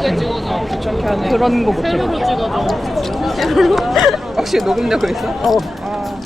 예쁘게 찍어줘. 귀찮게 하네. 그런 거 못해. 세로로 찍어줘. 세로로. 혹시 녹음되고 있어? 어. 아,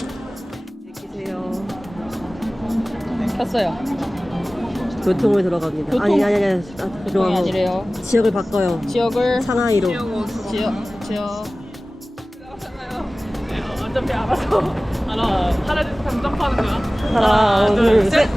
계세요. 켰어요. 교통을 들어갑니다. 교통? 아니 아니 아니. 아, 들어가고 아니래요. 지역을 바꿔요. 지역을 상하이로. 지역 지역. 어차피 알아서 알아. 하나씩 당점하는 거야. 하나, 둘, 셋.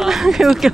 람. 개 웃겨.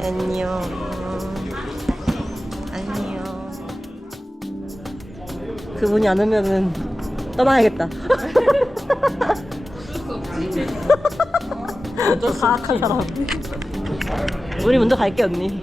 안녕. 안녕. 그분이 안 오면은 떠나야겠다. 저 사악한 사람. 우리 먼저 갈게 언니.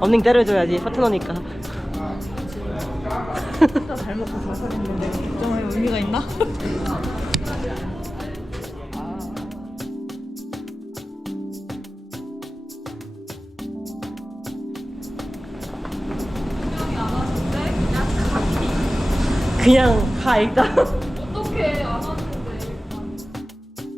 언니 때려줘야지 파트너니까. 잘 먹고 자살했는데 걱정할 의미가 있나? 그냥 가 일단.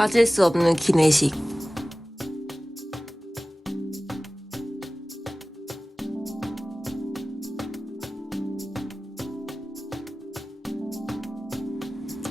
빠질 수 없는 기내식.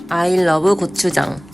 아이러브 고추장.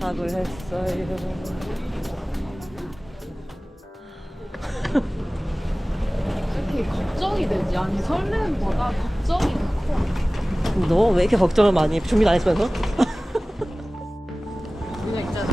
도착을 했어요. 이렇게 걱정이 되지? 아니 설렘보다 걱정이 더 커. 너 왜 이렇게 걱정을 많이 해? 준비 안 했으면서? 있잖아.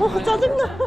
어, 짜증나.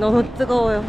너무 뜨거워요.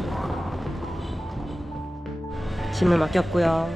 짐을 맡겼고요.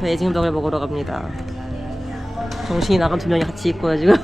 베이징덕을 먹으러 갑니다. 정신이 나간 두 명이 같이 있고요, 지금.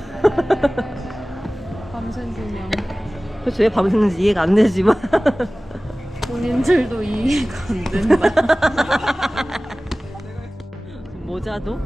밤샘 두 명. 도대체 왜 밤새는지 이해가 안 되지만. 본인들도 이해가 안 된다. 모자도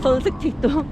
선스틱도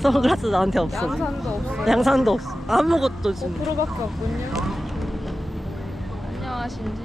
선글라스 나한테 없어. 양산도 없어. 양산도 없어. 아무것도 지금 5%밖에 없군요. 안녕하신지.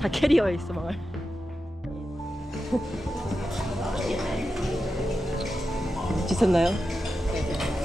다 캐리어에 있어 마을. 지쳤나요?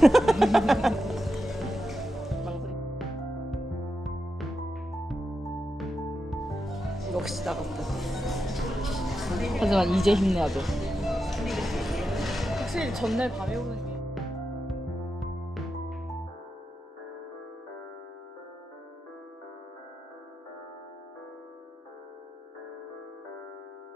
역시 나갔다. 하지만 이제 힘내야 돼. 확실히 전날 밤에 오는 게.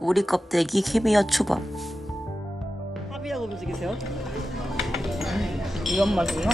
오리 껍데기 캐비어 초밥. 합이라고 움직이세요? 이런 맛이야?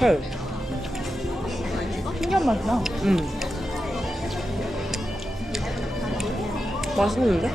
헐. 신기한 맛이야. 음. 맛있는데?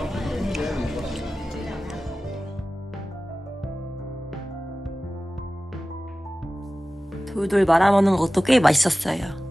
돌돌 말아먹는 것도 꽤 맛있었어요.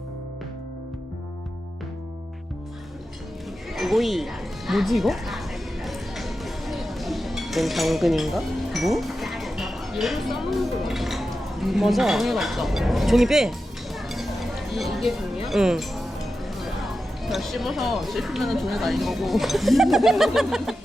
뭐지 이거? 이건 당근인가? 무? 얘를 싸먹는 거 같아. 맞아. 종이가 있어. 종이 빼. 이, 이게 종이야? 응. 그냥 씹어서 씹으면 종이가 아닌 거고.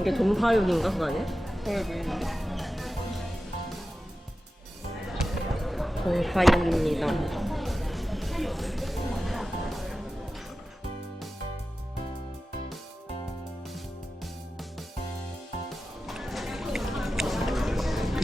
이게 동파육인가 그거 아니야? 그래 보이는데. 동파육입니다.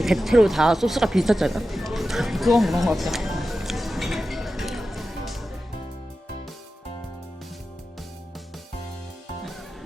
대체로 다 소스가 비슷하잖아. 그건 그런 것 같아.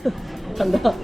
간다.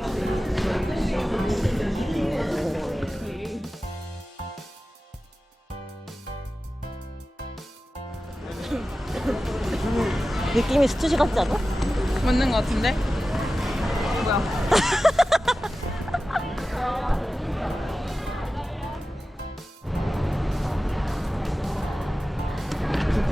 느낌이 스투시 같지 않아? 맞는 것 같은데? 뭐야?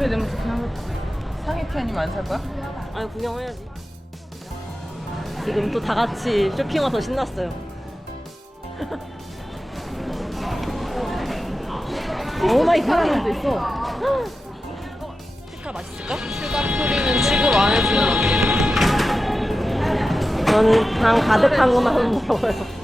뷔페 되면 좋긴 하겠다. 상위 편이면 안 살 거야? 아니 구경해야지. 지금 또 다 같이 쇼핑 와서 신났어요. 오 마이 갓. 도 있어. 스카 맛있을까? 슈가 프리는 취급 안 해주는. 저는 당 가득한 것만 먹어요.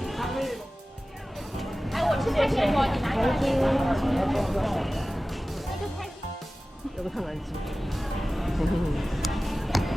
영상 안 찍.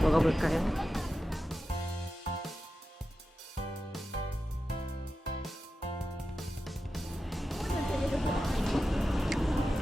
먹어볼까요?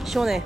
시원해.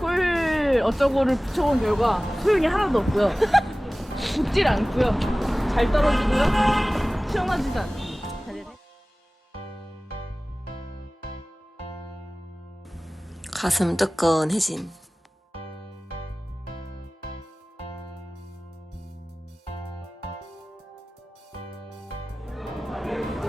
꿀 어쩌고를 붙여본 결과 소용이 하나도 없고요. 붙질 않고요. 잘 떨어지고요. 시원하지도 않고. 가슴 뜨끈해진.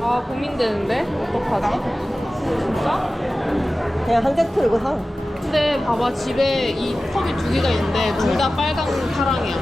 아 고민되는데 어떡하지? 그냥 한 세트 이거 사. 근데 봐봐 집에 이 컵이 두 개가 있는데 둘 다 빨강 파랑이야.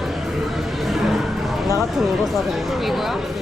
나 같은 이거 사 그냥. 그럼 이거야?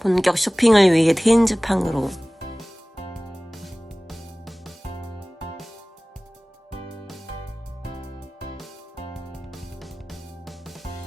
본격 쇼핑을 위해 테인즈팡으로.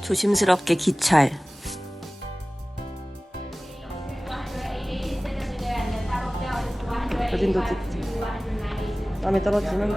조심스럽게 기찰. 사진도 찍지. 마음에 떨어지면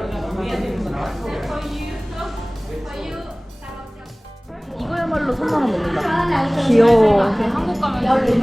이거야말로 3만 원 넘는다. 귀여워 한국 가면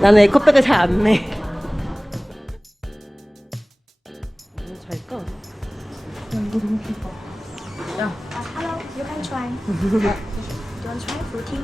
나는 에코백을 잘안 매. 뭐 잘까? Hello, you can try. you want to try fruity?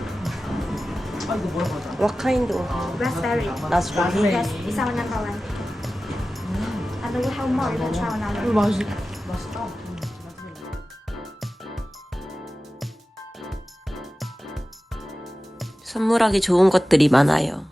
What kind of Raspberry. raspberry? Yes, it's our number one. Another. 맛있. 선물하기 좋은 것들이 많아요.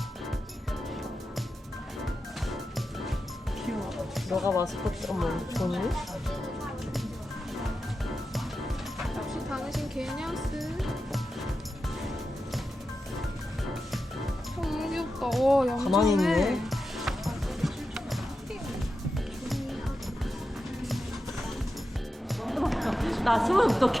나 숨을 어떡해.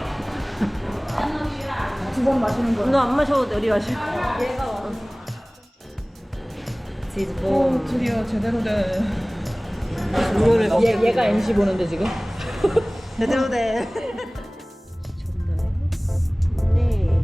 두 번 마시는 거야. 너 안 마셔도 돼, 우리 마셔. 오, 드디어 제대로 된. 먹 얘, 얘가 MC 보는데 지금? 제대로 돼. 네.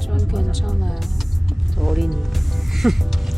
전 괜찮아요. 어린이.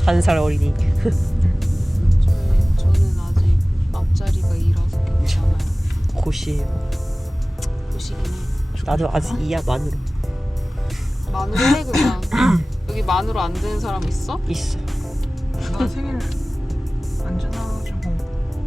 한 살 어린이. 저는 아직 앞자리가 이라서 괜찮아요. 해. 나도 아직 이야 만으로 만으로 해 그냥. 여기 만으로 안 되는 사람 있어? 있어. 나 생일 안 지나가지고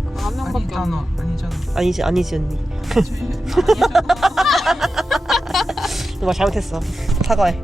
그거 한 명밖에 없네. 아니잖아 아니잖아 아니지 아니지 언니. 너말 잘못했어. 사과해.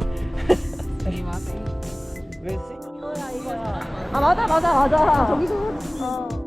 왜 쓰? 이거야 이거야. 아 맞아 맞아 맞아. 저기서. 어.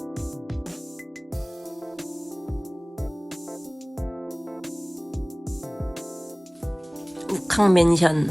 욱항 맨션.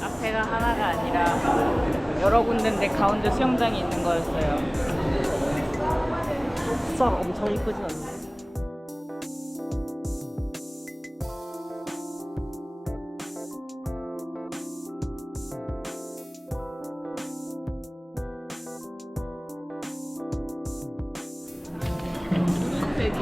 카페가 하나가 아니라 여러 군데인데 가운데 수영장이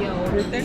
어릴 때.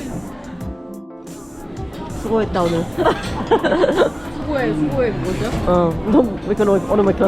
수고했다 오늘. 수고해 수고해 뭐죠? 어, 너무 왜 이렇게 오늘 왜 이렇게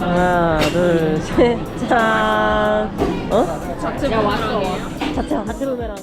하나, 둘, 셋, 짠. 어? 자체 야 왔어. 자체 자체 부메랑.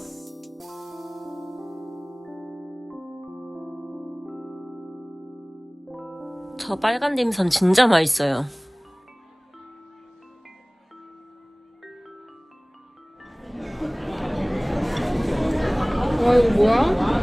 저 빨간 딤섬 진짜 맛있어요.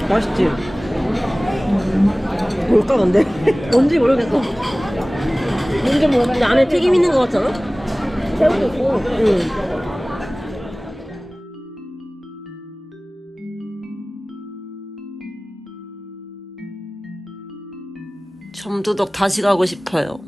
맛있지? 뭘까 근데? 뭔지 모르겠어. 뭔지 모르겠는데 근데 안에 튀김 있는 거 같잖아? 새우도 있고. 응. 점두덕 다시 가고 싶어요.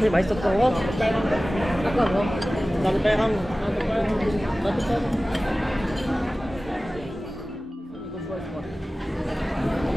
제일 맛있었던 거? 아까 뭐? 나도 빨간 거. 나도 빨간 거. 나도 빨간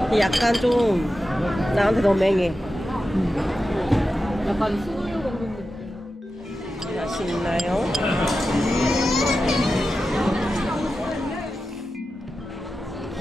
거. 약간 좀 나한테 너무 맹해. 약간 수분을 먹는 느낌. 맛있나요?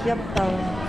귀엽다.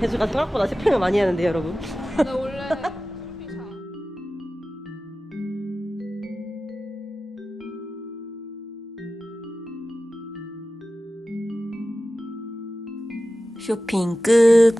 혜주가 생각보다 쇼핑을 많이 하는데 여러분. 나 원래 쇼핑 끝.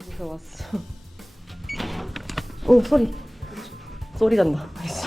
어디서 왔어? 오 소리. 소리 난다. 아이씨.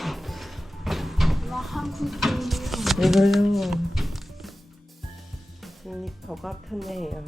왜 그래요? 슬리퍼가 편해요.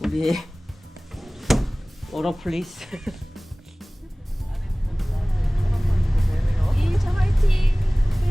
우리 오라 플리스.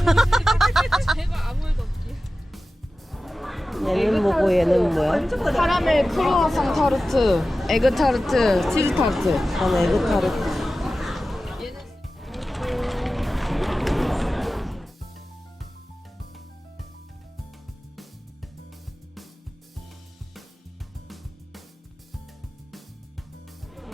얘는 뭐고 얘는 뭐야? 카라멜 크루아상 타르트, 에그 타르트, 치즈 타르트. 난 에그 타르트.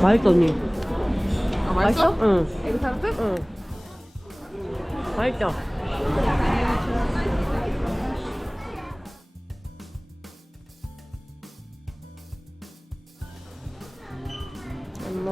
맛있어 언니. 아, 맛있어? 응. 에그 타르트? 응. 맛있죠?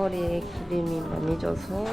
앞머리에 기름이 많이 져서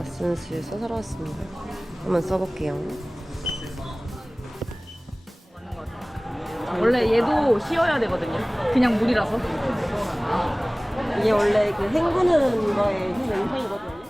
에센스에서 사러 왔습니다. 한번 써볼게요. 원래 얘도 씌워야 되거든요. 그냥 물이라서. 이게 원래 그 헹구는 거에 영상이거든요.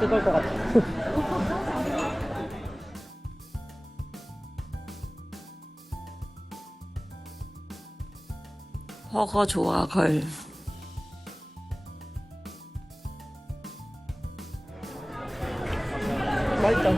뜨거울 것 같아. 허거 좋아 걸. 맛있죠?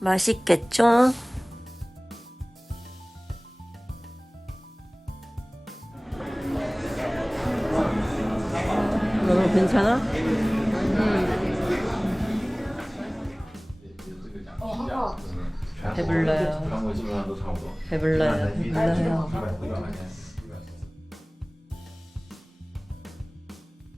맛있겠죠?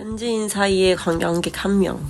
현지인 사이에 관광객 한 명.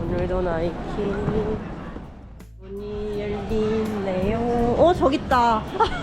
오늘도 나이키 문이 열리네요. 어 저기 있다.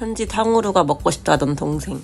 현지 탕후루가 먹고 싶다던 동생.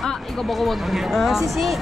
아 이거 먹어봐도 돼요? 아 시시.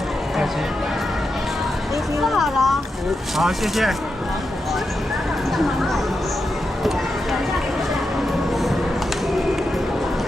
好，谢谢。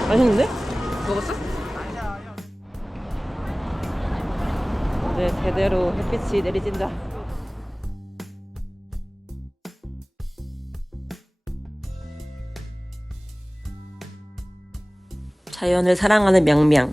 맛있는데? 먹었어? 이제 제대로 햇빛이 내리진다. 자연을 사랑하는 명명.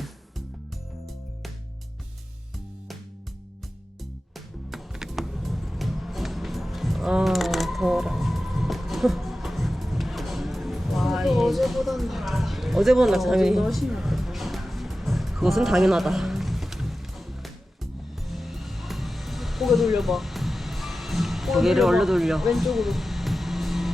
아, 더워라. 와, 어제보단 어제보단 낫지 당연히. 그것은 당연하다. 고개 돌려봐. 고개를 얼려 돌려. 왼쪽으로.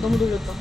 너무 돌렸다.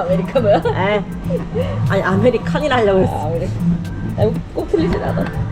아메리카노야? 에 아니 아메리칸이라 하려고 했어 아메리. 아, 꼭 틀리진 않아.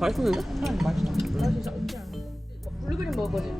맛있는데? 맛있어. 진짜 없지 않아. 블루베리 먹을 거지?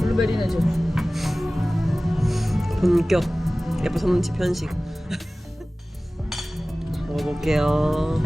블루베리는 제주. 본격 예뻐 손집 편식 먹어볼게요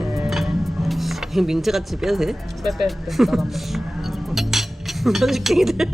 이거 민트같이 빼도 돼? 빼빼빼. 나도 안 먹어. 편식쟁이들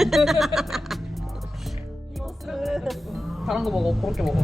다른 거 먹어. 그렇게 먹어.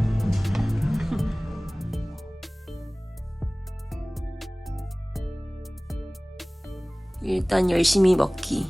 일단 열심히 먹기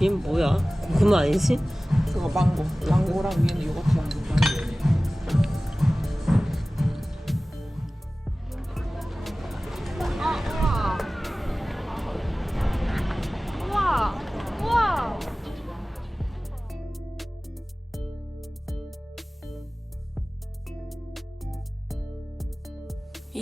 얘는 뭐야? 고구마 아니지? 그거 망고. 망고랑 위에는 요거트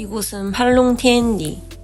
이곳은 팔롱 TND 加一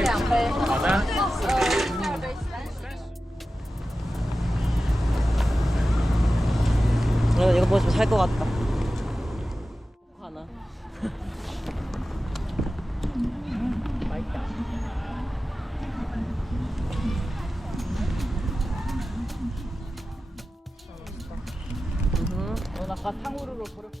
앞으로 저렇게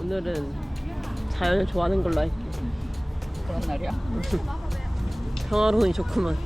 오늘은 자연을 좋아하는 걸로 할게 그런 날이야? 평화로운이 좋구만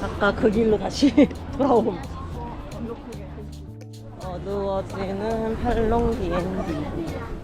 아까 그 길로 다시 돌아옴 어두워지는 팔롱 비행기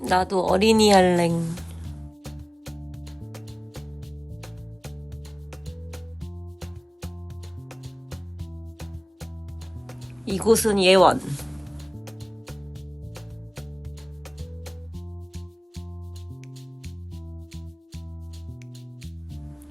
나도 어린이 할랭. 이곳은 예원.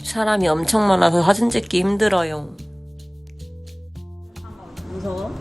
사람이 엄청 많아서 사진 찍기 힘들어요. 무서워?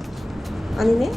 아니네?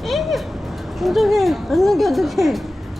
어떡해. 어떡해, 어떡해.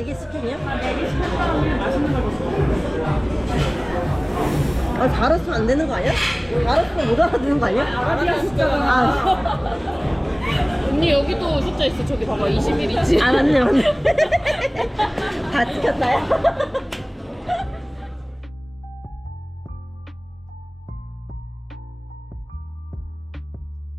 다 4개 시켰냐? 4개 시켰다. 맛있는 걸 먹어. 아, 달았으면 안 되는 거 아니야? 달았으면 못 알아듣는 거 아니야? 아니야, 숫자가. 아, 언니 여기도 숫자 있어. 저기 봐봐. 21이지. 아 맞네, 맞네. 다 찍혔다요?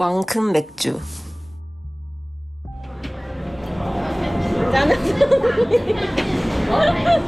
왕큰 맥주.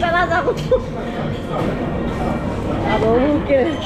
짠하자고. 아, 너무 웃기네.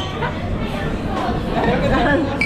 짠.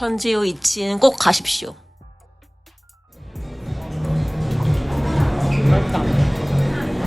헌지오 이치는 꼭 가십시오. 맛있다.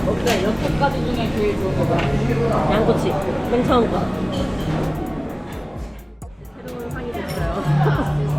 어때? 여섯 가지 중에 제일 좋은 거 뭐야? 양꼬치. 맨 처음 거. 새로운 상이 됐어요.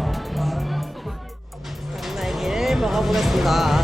장날개를 먹어보겠습니다.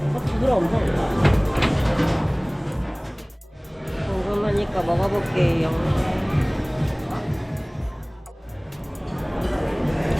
어, 부드러 엄청. 궁금하니까 먹어볼게요.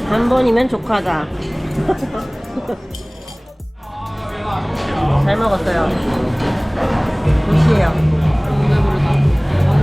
한 번이면 족하다. 잘 먹었어요.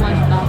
맛있다.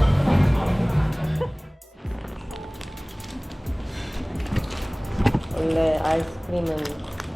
원래 아이스크림은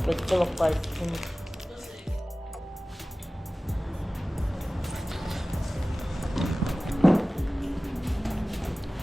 맥주 먹고 아이스크림.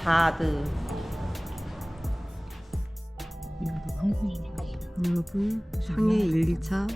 하드. 여러분, 상해 1, 2차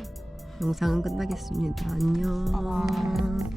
영상은 끝나겠습니다. 안녕.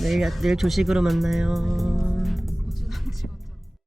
내일, 내일 조식으로 만나요.